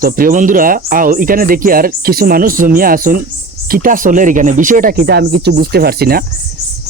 তো প্রিয় বন্ধুরা আও এখানে দেখি আর কিছু মানুষ জমিয়া আসুন কিতা চলের এখানে বিষয়টা কিতা আমি কিছু বুঝতে পারছি না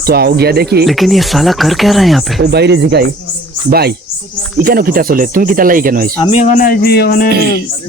তো আও গিয়া দেখি लेकिन ये साला कर क्या रहा है यहाँ पे ও বাইরে জিগাই ভাই এখানে কিতা চলে তুমি কিতা লাই কেন হয়েছে আমি এখানে আইছি এখানে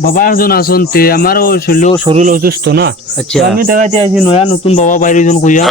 বাবা একজন আছেন তে আমারও শরীর শরীর অসুস্থ না আচ্ছা তো আমি দেখাইতে আইছি নয়া নতুন বাবা বাইরে জন কইয়া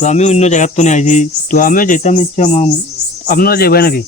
তো আমি অন্য জায়গার তো আইছি তো আমি যেতাম ইচ্ছা মা- আপনারা যাবে নাকি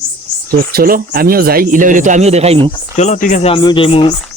তো চলো আমিও যাই ইলা হইলে তো আমিও দেখাইমু চলো ঠিক আছে আমিও যাইমু বাবার সাথে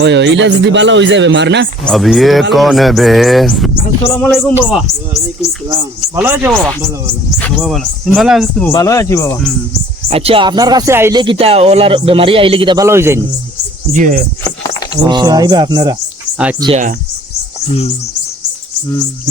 ওই যদি বালা হয়ে যাবে ভালো আছি আচ্ছা আপনার কাছে আইলে কিতা ওলার বেমারি আইলে কিতা ভালো হয়ে যায় আইবা আপনারা। আচ্ছা।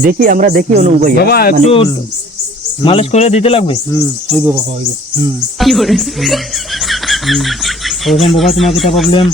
দেখি আমরা দেখি অনু বাবা একটু মানে। মালিশ করে দিতে লাগবে? হুম ওই বাবা ওই কি করে? হুম। বাবা তোমার কিটা প্রবলেম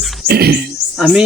আমি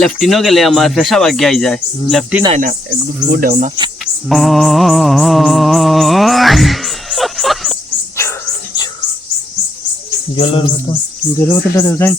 লেফটিনও গেলে আমার পেশাব আগে আই যায়। লেফটিন আয় না একদম ফুড দেও না। জলের বোতল। জলের বোতলটা দেও তাই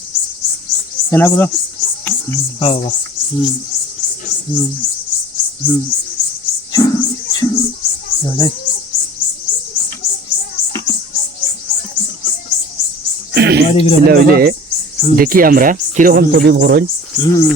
কেনা করো। হ্যাঁ বাবা। হুম হুম হুম। হইলে দেখি আমরা কীরকম করুন হুম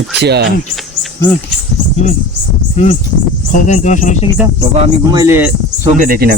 আচ্ছা। তোমার সমস্যা কিটা বাবা আমি ঘুমাইলে চোখে দেখি না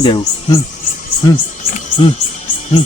দেও হুম হুম হুম হুম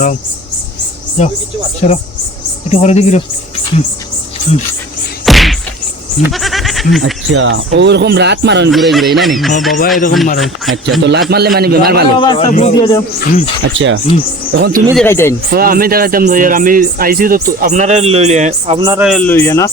রাম যাও সরো একটু করে দিবি আচ্ছা ওরকম রাত মারন ঘুরে ঘুরে না নি? বাবা এরকম মারে। আচ্ছা তো লাত মারলে মানে বেমার ভালো। আচ্ছা এখন তুমি দেখাইতেন। আমি দেখাইতাম আমি আইছি তো আপনারা লইলে আপনারা লইলে না?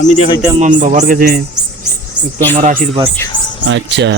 আমি দেখাইতাম আমার বাবার কাছে একটু আমার আশীর্বাদ। আচ্ছা।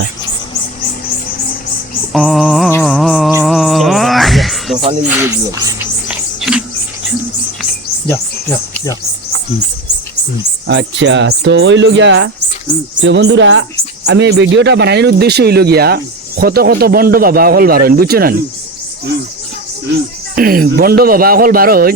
দোকানে গিয়ে দিও যাও যাও যাও আচ্ছা তো ওই গিয়া তো বন্ধুরা আমি এই ভিডিওটা বানানোর উদ্দেশ্য হইল গিয়া কত কত বন্ড বাবা অকল বারণ বুঝছ না? নি? বন্ড বাবা অকল বারণ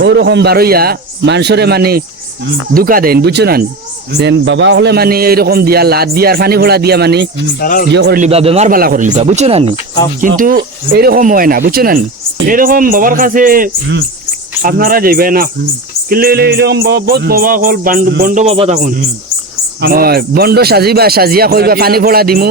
ওরকম বারইয়া মানুষরে মানে দুকা দেন বুঝছ না দেন বাবা হলে মানে এইরকম দিয়া লাদ দিয়া আর পানি ফোলা দিয়া মানে ইয়ে করে লিবা বেমার বালা করে লিবা বুঝছ না? কিন্তু এইরকম হয় না বুঝছ না? এরকম বাবার কাছে আপনারা যাইবে না কিন্তু এরকম বাবা, বহুত বাবা হল বন্ধু বাবা তখন বন্ড সাজিবা সাজিয়া কইবা পানি ফোড়া দিমু।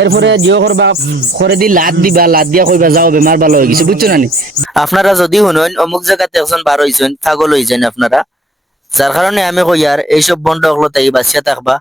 এরপরে জিও করবা করে দি লাদ দিবা লাদ দিয়া কইবা যাও বেমার ভালো হয়ে গেছে। বুঝছ না? আপনারা যদি শুনেন অমুক জায়গাতে একজন বার হইছেন পাগল হইছেন আপনারা। যার কারণে আমি কই আর এইসব বন্ধ হলো তাই বাঁচিয়া থাকবা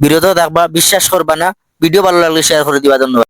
বিরত থাকবা বিশ্বাস করবা না। ভিডিও ভালো লাগলে শেয়ার করে দিবা ধন্যবাদ।